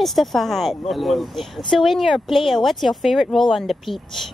Mr. Fahad. Hello. So, when you're a player, what's your favorite role on the pitch?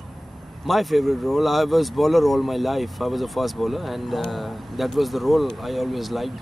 My favorite role, I was bowler all my life. I was a fast bowler, and uh, that was the role I always liked.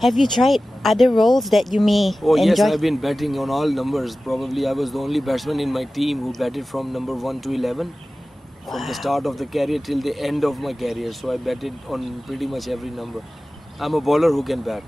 Have you tried other roles that you may Oh yes. I've been batting on all numbers. Probably I was the only batsman in my team who batted from number one to eleven, from the start of the career till the end of my career. So I batted on pretty much every number. I'm a bowler who can bat.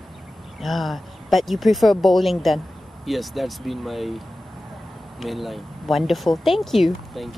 Ah, but you prefer bowling then. Yes, that's been my main line. Wonderful. Thank you. Thank you.